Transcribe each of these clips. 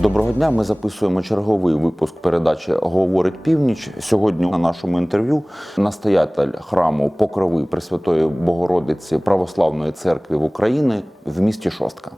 Доброго дня. Ми записуємо черговий випуск передачі Говорить північ. Сьогодні на нашому інтерв'ю настоятель храму Покрови Пресвятої Богородиці Православної церкви в Україні в місті Шостка.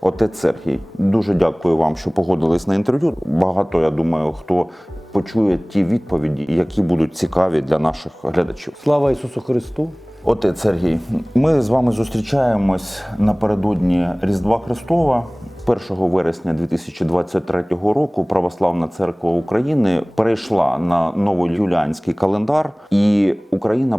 Отець Сергій, дуже дякую вам, що погодились на інтерв'ю. Багато я думаю, хто почує ті відповіді, які будуть цікаві для наших глядачів. Слава Ісусу Христу! Отець Сергій, ми з вами зустрічаємось напередодні Різдва Христова. 1 вересня 2023 року Православна церква України перейшла на новоюліанський календар, і Україна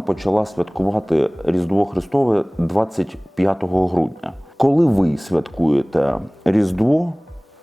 почала святкувати Різдво Христове 25 грудня. Коли ви святкуєте Різдво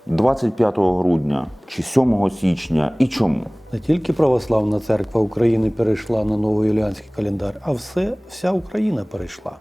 25 грудня чи 7 січня, і чому? Не тільки Православна церква України перейшла на новоюліанський календар, а все, вся Україна перейшла.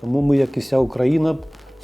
Тому ми, як і вся Україна,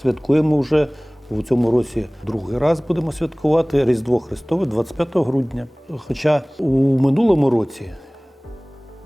святкуємо вже у цьому році другий раз будемо святкувати Різдво Христове 25 грудня. Хоча у минулому році,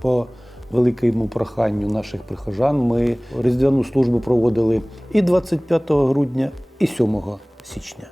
по великому проханню наших прихожан, ми різдвяну службу проводили і 25 грудня, і 7 січня.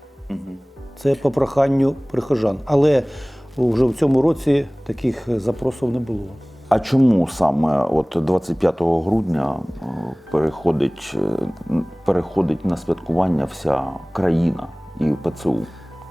Це по проханню прихожан. Але вже в цьому році таких запросів не було. А чому саме от 25 грудня е, переходить, е, переходить на святкування вся країна і ПЦУ?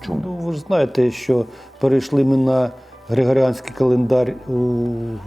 Чому? Ну, ви ж знаєте, що перейшли ми на Григоріанський календар у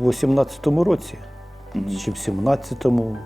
18-му році, чи в 17-му.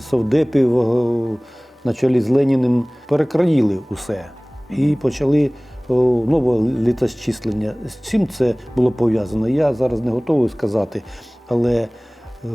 Совдепів е, на чолі з Леніним перекраїли усе і почали о, нове літосчислення. З чим це було пов'язано? Я зараз не готовий сказати, але е,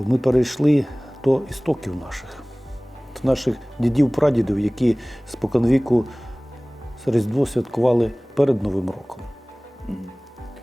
ми перейшли до істоків наших, до наших дідів прадідів, які споконвіку Різдво святкували перед Новим роком.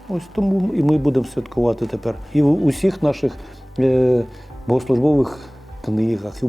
Ось тому і ми будемо святкувати тепер. І в усіх наших е, богослужбових книгах, в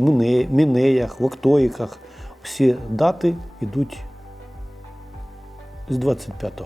Мінеях, в Октоїках всі дати йдуть з 25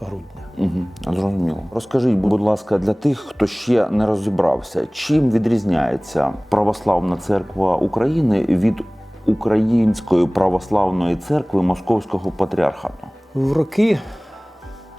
грудня. Угу, зрозуміло. Розкажіть, будь ласка, для тих, хто ще не розібрався, чим відрізняється Православна церква України від Української православної церкви Московського патріархату? В роки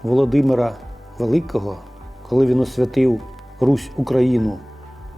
Володимира Великого, коли він освятив Русь Україну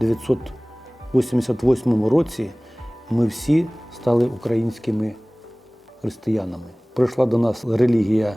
в 988 році, ми всі стали українськими християнами. Прийшла до нас релігія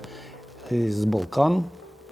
з Балкан,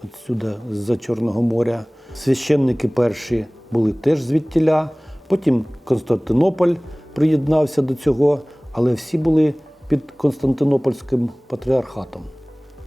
відсюди з-за Чорного моря. Священники перші були теж звідтіля. Потім Константинополь приєднався до цього, але всі були під Константинопольським патріархатом.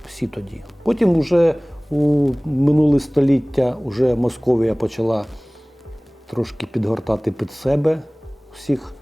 Всі тоді. Потім вже у минуле століття вже Московія почала трошки підгортати під себе всіх.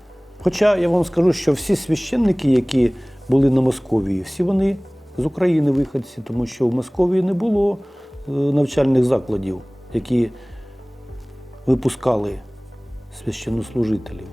Хоча я вам скажу, що всі священники, які були на Московії, всі вони з України виходці, тому що в Московії не було е, навчальних закладів, які випускали священнослужителів.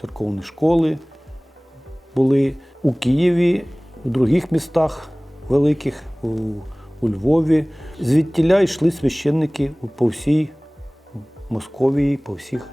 Церковні школи були у Києві, у других містах великих, у, у Львові. Звідтіля йшли священники по всій Московії, по всіх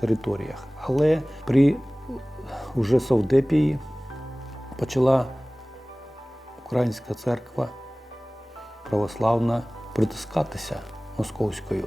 територіях. Але при уже Совдепії почала Українська церква православна притискатися московською.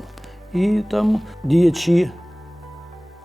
І там діячі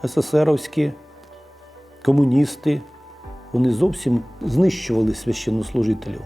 СССРовські, комуністи, вони зовсім знищували священнослужителів.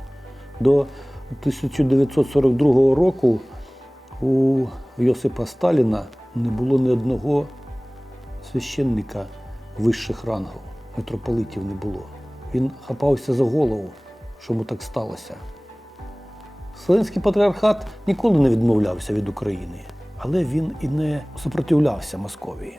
До 1942 року у Йосипа Сталіна не було ні одного священника вищих рангів, митрополитів не було. Він хапався за голову, що йому так сталося. Вселенський патріархат ніколи не відмовлявся від України, але він і не супротивлявся Московії.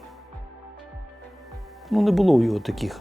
Ну, не було в його таких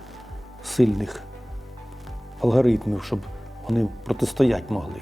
сильних алгоритмів, щоб вони протистояти могли.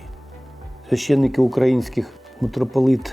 Священники українських митрополит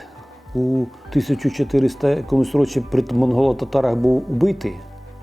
у 1400 якомусь році при монголо-татарах був убитий,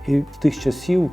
і в тих часів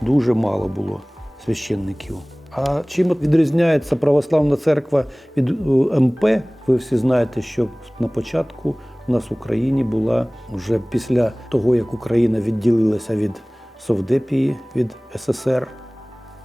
дуже мало було священників. А чим відрізняється православна церква від е, МП? Ви всі знаєте, що на початку у нас в Україні була вже після того, як Україна відділилася від Совдепії, від СССР,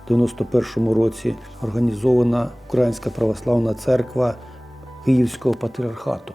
в 91-му році організована Українська православна церква Київського патріархату.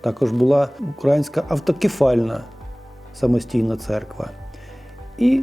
Також була Українська автокефальна самостійна церква і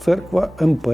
церква МП,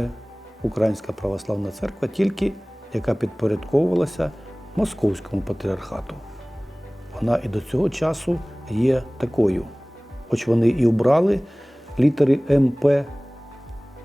Українська православна церква, тільки яка підпорядковувалася Московському патріархату. Вона і до цього часу є такою. Хоч вони і обрали літери МП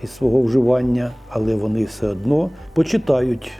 із свого вживання, але вони все одно почитають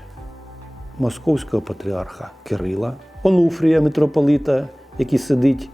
московського патріарха Кирила, Онуфрія митрополита, який сидить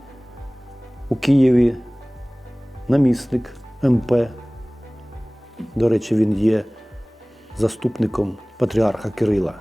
у Києві, намісник МП. До речі, він є заступником патріарха Кирила.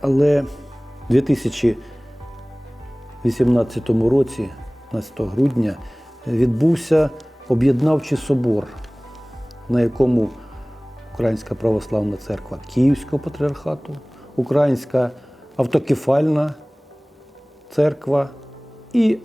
Але в 2018 році, 15 грудня, відбувся об'єднавчий собор, на якому Українська православна церква Київського патріархату, Українська автокефальна церква і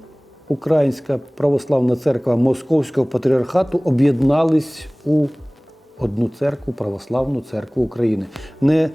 Українська православна церква Московського патріархату об'єднались у одну церкву, православну церкву України. Не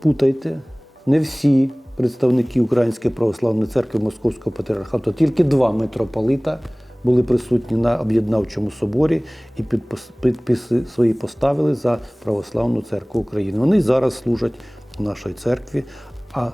путайте, не всі представники Української православної церкви Московського патріархату, тільки два митрополита були присутні на об'єднавчому соборі і підпис- підписи свої поставили за православну церкву України. Вони зараз служать в нашій церкві, а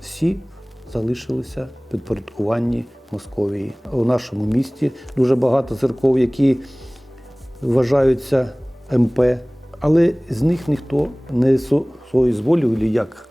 всі залишилися підпорядкуванні Московії. У нашому місті дуже багато церков, які вважаються МП, але з них ніхто не со- соізволив, як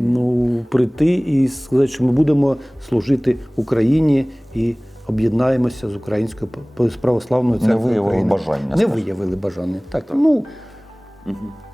ну, прийти і сказати, що ми будемо служити Україні і об'єднаємося з українською з православною Не виявили України. бажання, Не скажімо. виявили бажання. Так, ну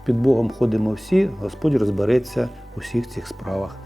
під Богом ходимо всі, Господь розбереться у всіх цих справах.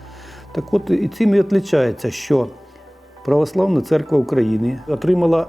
Так от і цим і відлічається, що Православна церква України отримала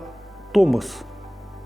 Томос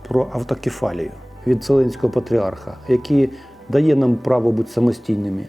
про автокефалію від Вселенського патріарха, який дає нам право бути самостійними.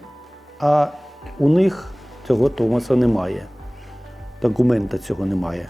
А у них цього Томоса немає. Документа цього немає.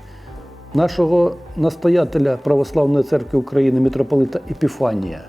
Нашого настоятеля Православної церкви України, митрополита Епіфанія,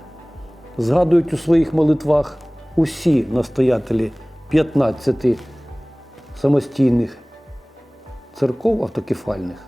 згадують у своїх молитвах усі настоятелі 15 самостійних церков автокефальних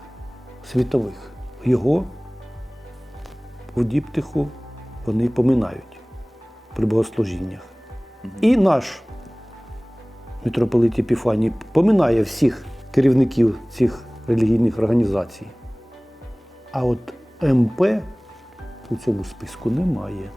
світових. Його у діптиху вони поминають при богослужіннях. І наш митрополит Епіфаній поминає всіх керівників цих релігійних організацій. А от МП у цьому списку немає.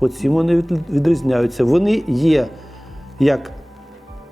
Оці вони відрізняються. Вони є як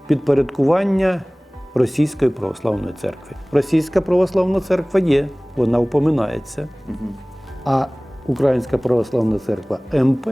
підпорядкування Російської православної церкви. Російська православна церква є, вона упоминається. А Українська православна церква МП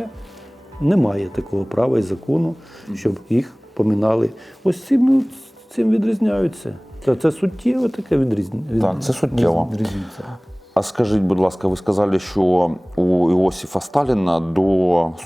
не має такого права і закону, щоб їх поминали. Ось цим, ну, цим відрізняються. Це, це суттєво таке відрізняється. Так, це суттєво. Відрізняється. А скажіть, будь ласка, ви сказали, що у Іосифа Сталіна до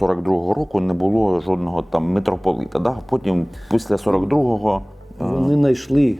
42-го року не було жодного там митрополита. Да? Потім, після 42-го, е, Вони знайшли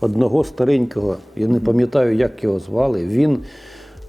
одного старенького, я не пам'ятаю, як його звали. Він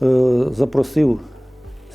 е, запросив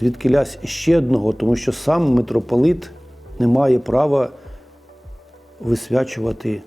звідкилясь ще одного, тому що сам митрополит не має права висвячувати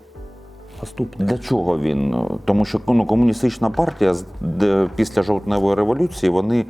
наступника. для чого він? Тому що ну, комуністична партія де, після жовтневої революції вони,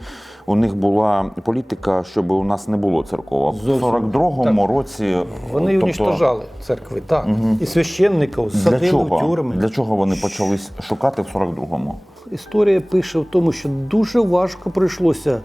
у них була політика, щоб у нас не було церков. А в 42-му році Вони тобто, унічтожали церкви, так. І священників Для садили в тюрми. Для чого вони почали шукати в 42-му? Історія пише в тому, що дуже важко прийшлося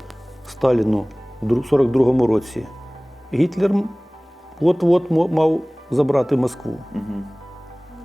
Сталіну в 42-му році. Гітлер от-от мав забрати Москву.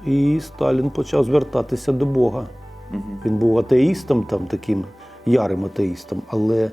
І Сталін почав звертатися до Бога. Він був атеїстом, там таким ярим атеїстом, але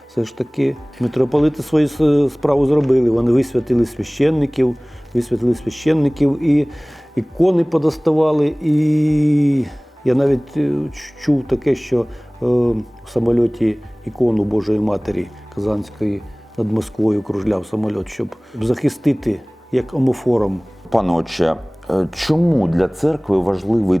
все ж таки митрополити свою справу зробили. Вони висвятили священників, висвятили священників і ікони подоставали. І я навіть е, чув таке, що в самольоті ікону Божої Матері Казанської над Москвою кружляв самольот, щоб захистити як омофором Пане отче, е, чому для церкви важливий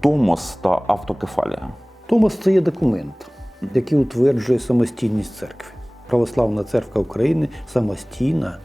томос та автокефалія? Томос це є документ, який утверджує самостійність церкви. Православна церква України самостійна,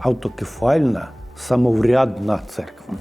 автокефальна самоврядна церква.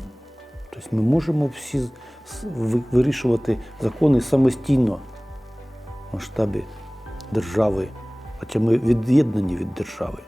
Тобто ми можемо всі вирішувати закони самостійно масштабі держави. Хоча ми від'єднані від держави,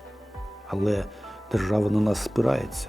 але держава на нас спирається.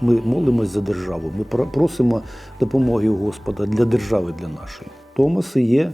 Ми молимось за державу, ми просимо допомоги у Господа для держави, для нашої. Томас і є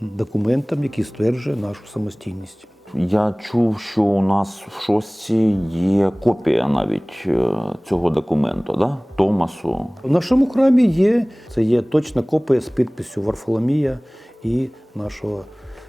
документом, який стверджує нашу самостійність. Я чув, що у нас в шостці є копія навіть е, цього документу, да? Томасу. В нашому храмі є це є точна копія з підписю Варфоломія і нашого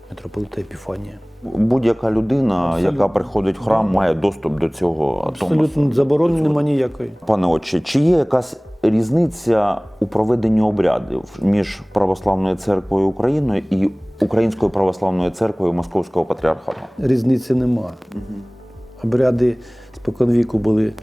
митрополита Епіфанія. Будь-яка людина, Абсолютно. яка приходить в храм, має доступ до цього Томасу. Абсолютно заборони немає ніякої. Пане отче, чи є якась різниця у проведенні обрядів між православною церквою України і Українською православною церквою Московського патріархату? Різниці нема. Обряди споконвіку були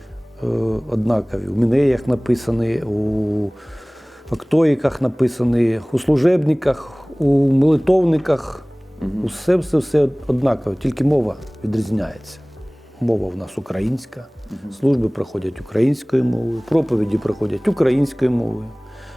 е, однакові. У Мінеях написані, у актоїках написані, у служебниках, у молитовниках. Усе все, все однаково, тільки мова відрізняється. Мова в нас українська, служби проходять українською мовою, проповіді проходять українською мовою.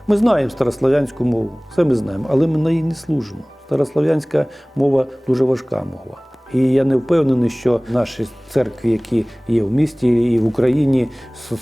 Ми знаємо старослов'янську мову, все ми знаємо, але ми на ній не служимо. Старослов'янська мова дуже важка мова. І я не впевнений, що наші церкви, які є в місті і в Україні,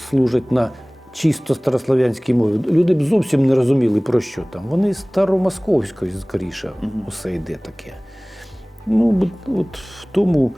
служать на чисто старослов'янській мові. Люди б зовсім не розуміли, про що там. Вони старомосковською скоріше усе йде таке. Ну, от в тому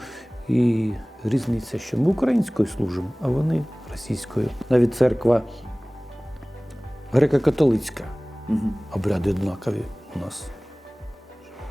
і різниця, що ми українською служимо, а вони російською. Навіть церква греко-католицька. Обряди однакові у нас.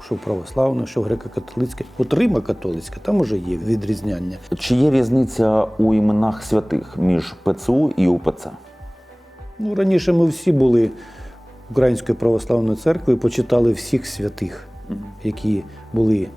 Що православна, що греко-католицька. От Рима католицька, там уже є відрізняння. Чи є різниця у іменах святих між ПЦУ і УПЦ? Ну, раніше ми всі були Українською православною церквою, почитали всіх святих, які були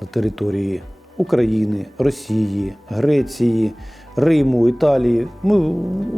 на території України, Росії, Греції, Риму, Італії. Ми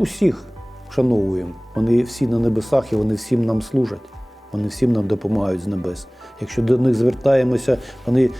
усіх вшановуємо. Вони всі на небесах і вони всім нам служать. Вони всім нам допомагають з небес. Якщо до них звертаємося, вони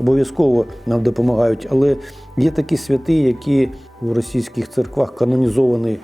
обов'язково нам допомагають. Але є такі святі, які в російських церквах канонізовані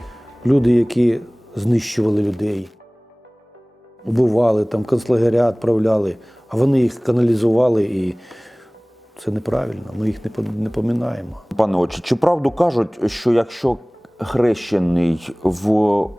люди, які знищували людей, убивали, там концлагеря відправляли, а вони їх каналізували і це неправильно. Ми їх не пом- не поминаємо. Пане отче, чи правду кажуть, що якщо хрещений в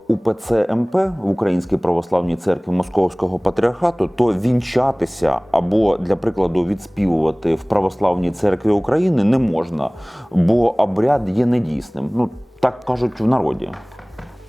УПЦ МП в Українській православній церкві Московського патріархату, то вінчатися або, для прикладу, відспівувати в православній церкві України не можна, бо обряд є недійсним. Ну так кажуть в народі.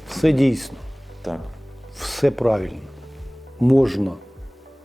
Все дійсно. Так. все правильно. Можна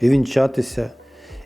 і вінчатися,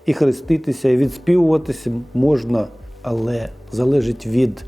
і хреститися, і відспівуватися можна, але залежить від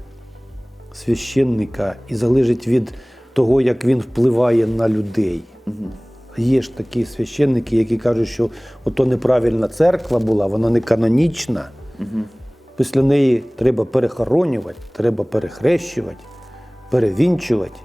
священника і залежить від того, як він впливає на людей. Є ж такі священники, які кажуть, що ото неправильна церква була, вона не канонічна. Після неї треба перехоронювати, треба перехрещувати, перевінчувати.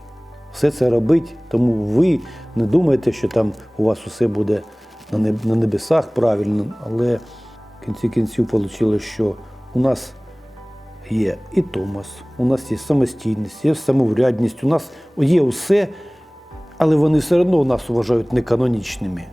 Все це робить, тому ви не думайте, що там у вас усе буде на небесах правильно, але в кінці кінців вийшло, що у нас є і Томас, у нас є самостійність, є самоврядність, у нас є все, але вони все одно нас вважають неканонічними.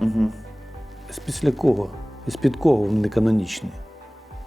З після кого? І з-під кого вони неканонічні?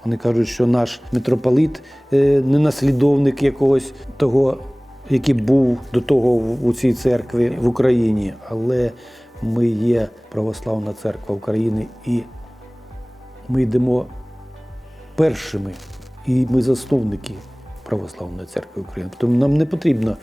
Вони кажуть, що наш митрополит е, не наслідовник якогось того, який був до того у цій церкві в Україні, але ми є православна церква України і ми йдемо першими, і ми засновники православної церкви України. Тому нам не потрібно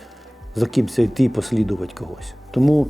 за кимось йти і послідувати когось. Тому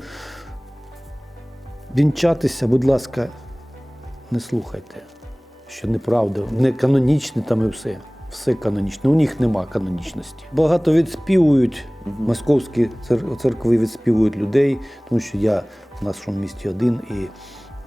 вінчатися, будь ласка, не слухайте, що неправда, не канонічне там і все. Все канонічне. У них нема канонічності. Багато відспівують, московські церкви відспівують людей, тому що я в нашому місті один і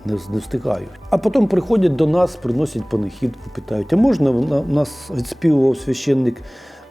не, не встигаю. А потім приходять до нас, приносять панихідку, питають, а можна в на- в нас відспівував священник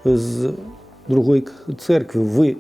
з другої церкви, ви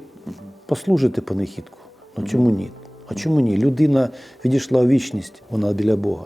послужите панихідку? Ну чому ні? А чому ні? Людина відійшла у вічність, вона біля Бога.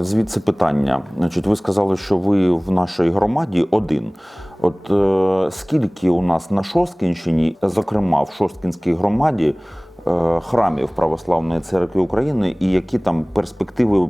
Е, Звідси питання. Значить, ви сказали, що ви в нашій громаді один. От е, скільки у нас на Шосткінщині, зокрема в Шосткінській громаді, е, храмів Православної церкви України, і які там перспективи е,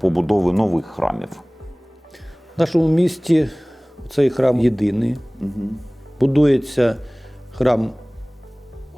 побудови нових храмів? В нашому місті цей храм єдиний. Будується храм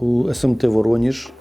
у СМТ Вороніж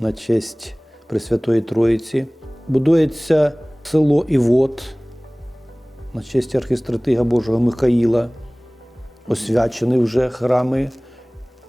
на честь Пресвятої Троїці. Будується село Івот на честь архістратига Божого Михаїла. Освячені вже храми,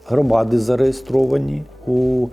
громади зареєстровані у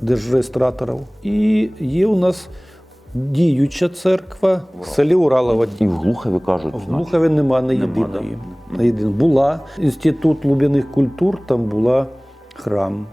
держреєстраторів. І є у нас діюча церква в селі Уралова. І в Глухові кажуть, В Глухові нема не єдиної. Не єдиної. Була інститут луб'яних культур, там була храм.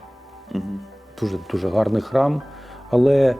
Дуже, дуже гарний храм. Але,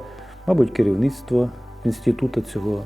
мабуть, керівництво інституту цього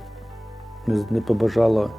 не побажало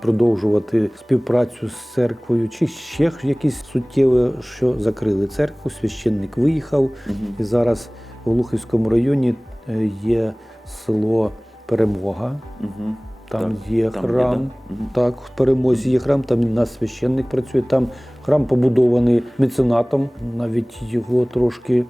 продовжувати співпрацю з церквою, чи ще якісь суттєве, що закрили церкву, священник виїхав. І зараз в Глухівському районі е, є село Перемога. Угу. Там Так, є там є, храм. да? Так, в перемозі є храм, там наш священник працює. Там храм побудований меценатом. Навіть його трошки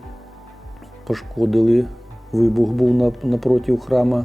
пошкодили. Вибух був на, напроти храма.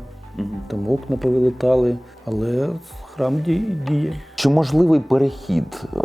Там окна повилетали, але храм діє. діє. Чи можливий перехід е,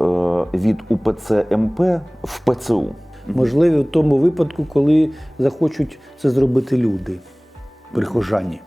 від УПЦ МП в ПЦУ? Можливо, в тому випадку, коли захочуть це зробити люди, прихожані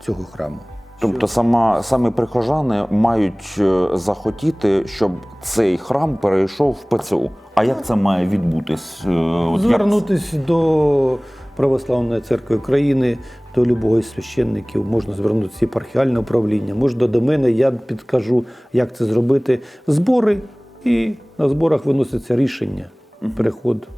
цього храму. Тобто сама, самі прихожани мають е, захотіти, щоб цей храм перейшов в ПЦУ. А як це має відбутись? Е, Звернутися до Православної церкви України, до любого із священників, можна звернутися в єпархіальне управління, можна до мене, я підкажу, як це зробити. Збори, і на зборах виноситься рішення, переход.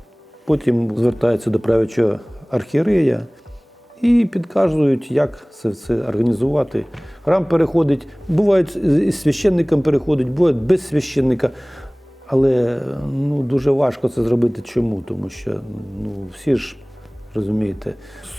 Потім звертаються до правячого архієрея і підказують, як це все організувати. Храм переходить, бувають із священником переходить, бувають без священника. Але ну, дуже важко це зробити. Чому? Тому що ну, всі ж розумієте,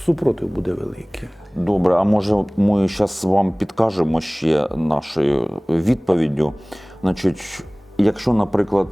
супротив буде великий. Добре, а може ми зараз вам підкажемо ще нашою відповіддю. Значить, якщо, наприклад,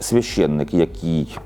священник, який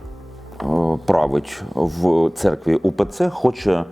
е, править в церкві УПЦ, хоче е,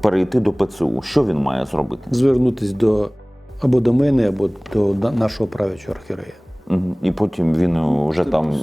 перейти до ПЦУ, що він має зробити? Звернутися до або до мене, або до нашого правячого архірея. І потім він вже там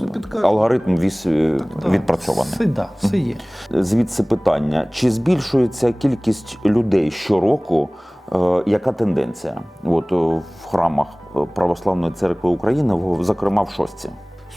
алгоритм віз е, відпрацьований. Все, да, все є. Звідси питання: чи збільшується кількість людей щороку? Е, Яка тенденція? От е, в храмах Православної церкви України, зокрема в Шостці?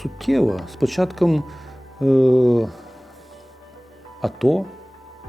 Суттєво. З початком е, АТО,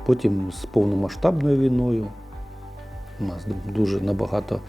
потім з повномасштабною війною. У нас дуже набагато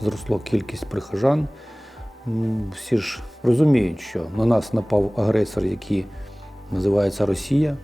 зросло кількість прихожан. Всі ж розуміють, що на нас напав агресор, який називається Росія,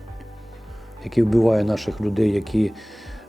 який вбиває наших людей, який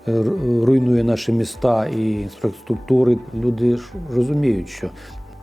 е, руйнує наші міста і інфраструктури. Люди ж розуміють, що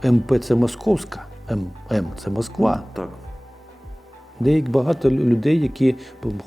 МП це Московська, М, М це Москва. Так. Деякі багато людей, які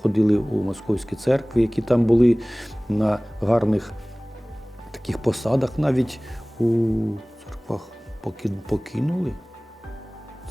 ходили у московські церкви, які там були на гарних таких посадах, навіть у покинули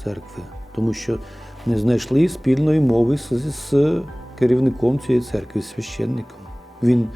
церкви, тому що не знайшли спільної мови з, з керівником цієї церкви, священником. Він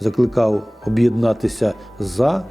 закликав об'єднатися за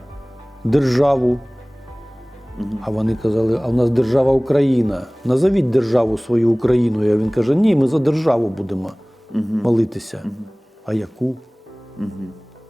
державу, а вони казали, а в нас держава Україна. Назовіть державу свою Україну. А він каже, ні, ми за державу будемо молитися. А яку?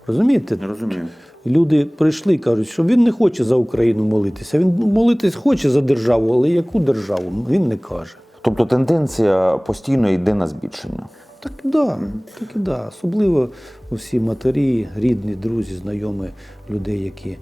Розумієте? Розумію. Люди прийшли і кажуть, що він не хоче за Україну молитися. Він молитись хоче за державу, але яку державу? Він не каже. Тобто тенденція постійно йде на збільшення. Так і да, так і да. Особливо всі матері, рідні, друзі, знайомі людей, які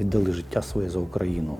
віддали життя своє за Україну.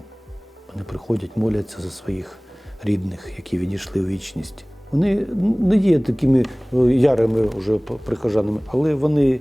Вони приходять, моляться за своїх рідних, які відійшли в вічність. Вони не є такими е, ярими вже прихожанами, але вони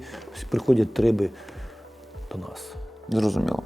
приходять треба до нас. Зрозуміло.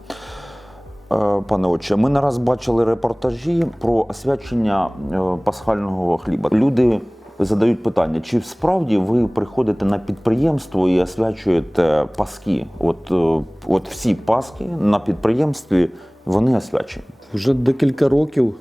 Е, Пане отче, ми не раз бачили репортажі про освячення е, пасхального хліба. Люди задають питання, чи справді ви приходите на підприємство і освячуєте паски? От, е, от всі паски на підприємстві вони освячені. Вже декілька років,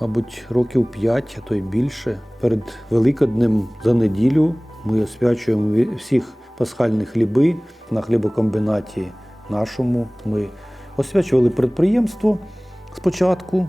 мабуть, років п'ять, а то й більше. Перед Великоднем за неділю ми освячуємо всіх пасхальних хліби на хлібокомбінаті нашому. Ми освячували підприємство спочатку,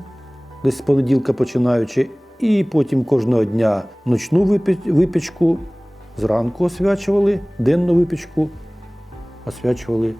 десь з понеділка починаючи, і потім кожного дня ночну випічку зранку освячували, денну випічку освячували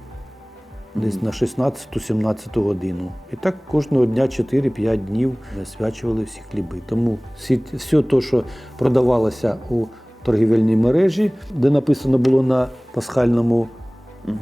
десь на 16-17 годину. І так кожного дня 4-5 днів освячували всі хліби. Тому всі, все те, що продавалося у торгівельній мережі, де написано було на пасхальному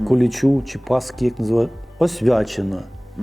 кулічу чи паски, як називають, освячено.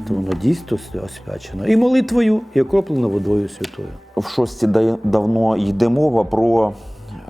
То воно дійсно освячено. І молитвою, і окроплено водою святою. В шості давно йде мова про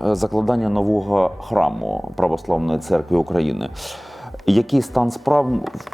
е, закладання нового храму Православної церкви України. Який стан справ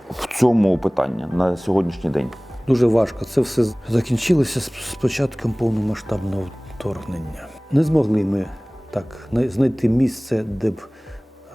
в цьому питанні на сьогоднішній день? Дуже важко. Це все закінчилося з з початком повномасштабного вторгнення. Не змогли ми так знайти місце, де б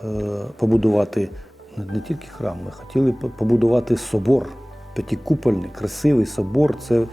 е, побудувати не, тільки храм, ми хотіли побудувати собор, п'ятикупольний, красивий собор. Це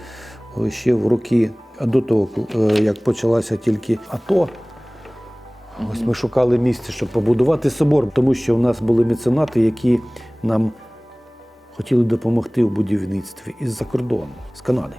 е, ще в роки до того, е, як почалася тільки АТО. Ось ми шукали місце, щоб побудувати собор, тому що в нас були меценати, які нам хотіли допомогти в будівництві із-за кордону, з Канади.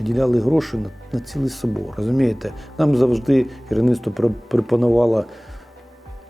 Виділяли гроші на, на цілий собор. Розумієте? Нам завжди керівництво пропонувало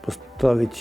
поставити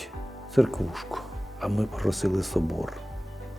церквушку, а ми просили собор.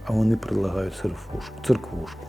А вони предлагають церквушку. церквушку.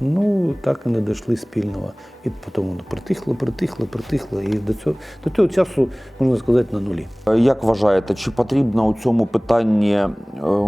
Ну, так і не дійшли спільного. І потім воно притихло, притихло, притихло. І до цього, до цього часу, можна сказати, на нулі. Е, Як вважаєте, чи потрібна у цьому питанні е,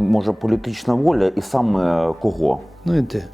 може політична воля і саме кого? Знаєте,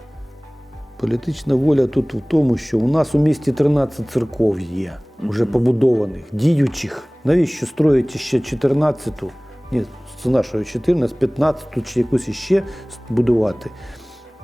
політична воля тут в тому, що у нас у місті 13 церков є, вже побудованих, діючих. Навіщо строїти ще 14-ту? Ні, це нашою 14, 15-ту чи якусь іще будувати,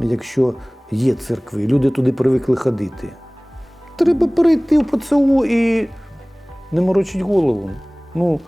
якщо є церкви, люди туди привикли ходити. Треба перейти в ПЦУ і не морочить голову. Ну,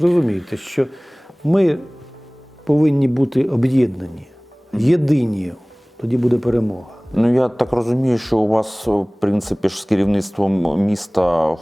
розумієте, що ми повинні бути об'єднані, єдині. Тоді буде перемога. Ну я так розумію, що у вас, в принципі, ж з керівництвом міста е,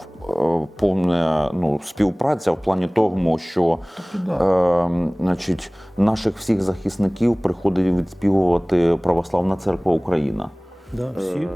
повна ну, співпраця в плані того, що е, значить, наших всіх захисників приходить відспівувати Православна церква Україна. Да, всі,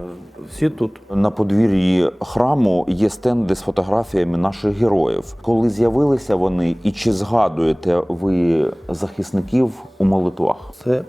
всі тут. На подвір'ї храму є стенди з фотографіями наших героїв. Коли з'явилися вони, і чи згадуєте ви захисників у молитвах? Це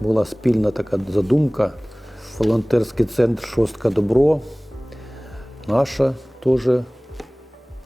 була спільна така задумка. Волонтерський центр Шостка Добро. Наша теж.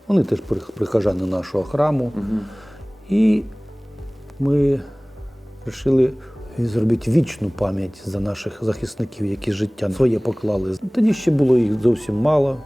Вони теж при- прихожани нашого храму. І ми вирішили зробити вічну пам'ять за наших захисників, які життя своє поклали. Тоді ще було їх зовсім мало.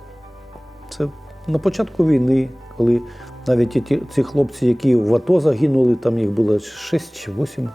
Це на початку війни, коли навіть ці хлопці, які в АТО загинули, там їх було 6 чи 8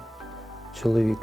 чоловік.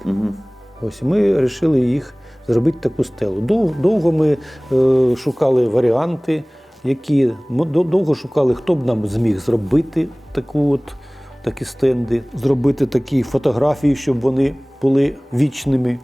Ось ми вирішили їх зробити таку стелу. Дов- Довго ми е, шукали варіанти, які ми довго шукали, хто б нам зміг зробити таку от, такі стенди, зробити такі фотографії, щоб вони були вічними.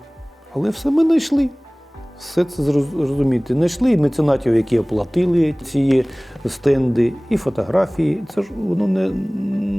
Але все ми знайшли. Все це зрозуміти. Знайшли і меценатів, які оплатили ці стенди, і фотографії. Це ж воно не,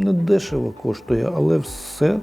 не дешево коштує, але все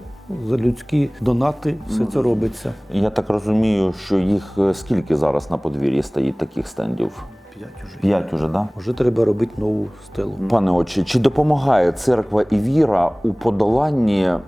за людські донати, все це робиться. Я так розумію, що їх е, скільки зараз на подвір'ї стоїть таких стендів? П'ять уже. П'ять уже, да? Вже треба робити нову стелу. Пане отче, чи допомагає церква і віра у подоланні е,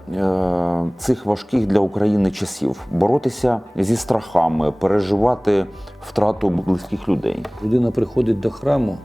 цих важких для України часів? Боротися зі страхами, переживати втрату близьких людей? Людина приходить до храму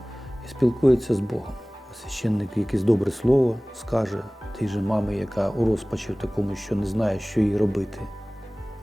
і спілкується з Богом. Священник якесь добре слово скаже тій же мамі, яка у розпачі в такому, що не знає, що їй робити.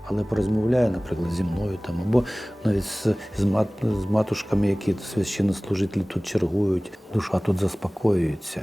Але порозмовляє, наприклад, зі мною там, або навіть з, з, мат, з матушками, які священнослужителі тут чергують, душа тут заспокоюється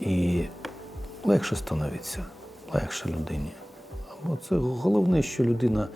і легше становиться, легше людині. Або це головне, що людина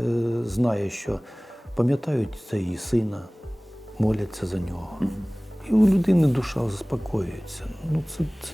е, знає, що пам'ятають за її сина, моляться за нього. І у людини душа заспокоюється. Ну, це, це,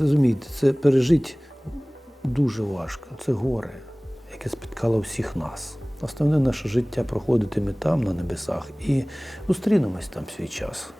розумієте, це пережить дуже важко. Це горе, яке спіткало всіх нас. Основне наше життя проходитиме там, на небесах, і зустрінемось там в свій час.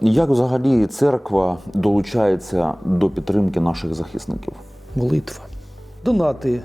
Як взагалі церква долучається до підтримки наших захисників? Молитва. Донати.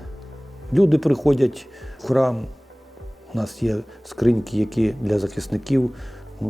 Люди приходять в храм. У нас є скриньки, які для захисників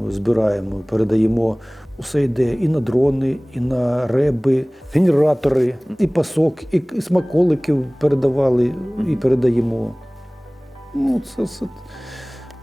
збираємо, передаємо. Усе йде і на дрони, і на реби, генератори, і пасок, і смаколиків передавали і передаємо. Ну, це,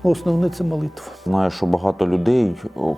основне це молитва. Знаю, що багато людей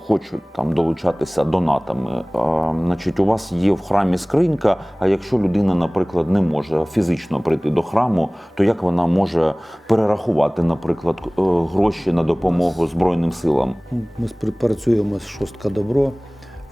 хочуть там долучатися донатами. А, значить, у вас є в храмі скринька. А якщо людина, наприклад, не може фізично прийти до храму, то як вона може перерахувати, наприклад, е, гроші на допомогу Збройним силам? Ми співпрацюємо з Шостка Добро.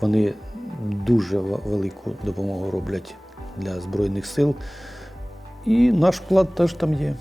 Вони дуже велику допомогу роблять для Збройних сил. І наш вклад теж там є.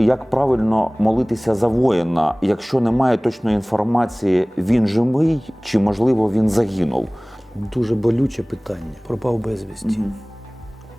Як правильно молитися за воїна, якщо немає точної інформації, він живий чи можливо він загинув? Дуже болюче питання. Пропав безвісті.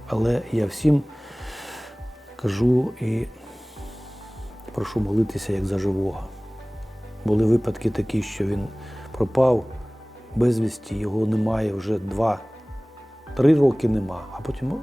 Але я всім кажу і прошу молитися як за живого. Були випадки такі, що він пропав безвісті, його немає вже два, три роки нема, а потім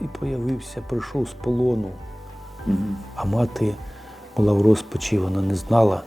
і появився, прийшов з полону. А мати була в розпачі, вона не знала,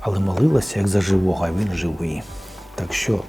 але молилася як за живого, а він живий. Так що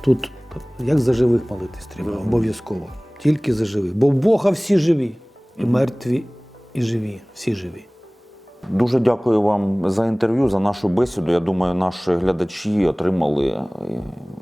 тут як за живих молитись треба, обов'язково. Тільки за живих. Бо в Бога всі живі. І мертві, і живі, всі живі. Дуже дякую вам за інтерв'ю, за нашу бесіду. Я думаю, наші глядачі отримали е,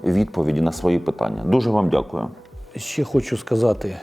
відповіді на свої питання. Дуже вам дякую. Ще хочу сказати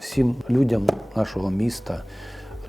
всім людям нашого міста,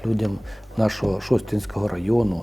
людям нашого Шостинського району,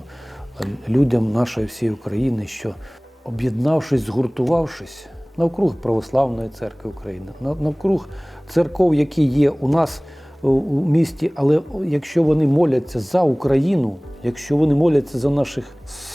людям нашої всієї України, що об'єднавшись, згуртувавшись навкруг Православної церкви України, навкруг церков, які є у нас у- у місті, але якщо вони моляться за Україну, якщо вони моляться за наших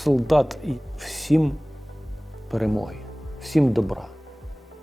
солдат, і всім перемоги, всім добра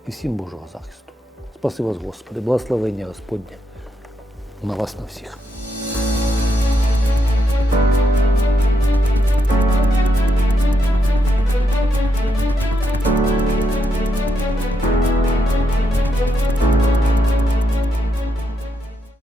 і всім Божого захисту. Спаси вас, Господи, благословення Господнє на вас на всіх.